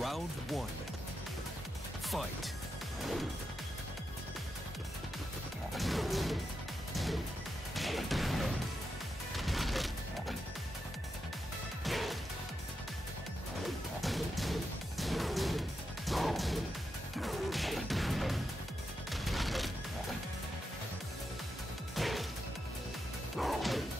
Round one. Fight.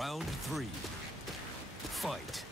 Round three. Fight.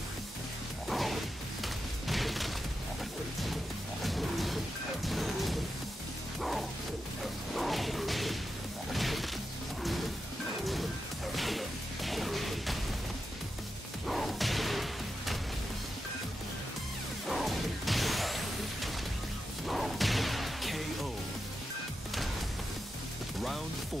four.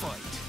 Fight.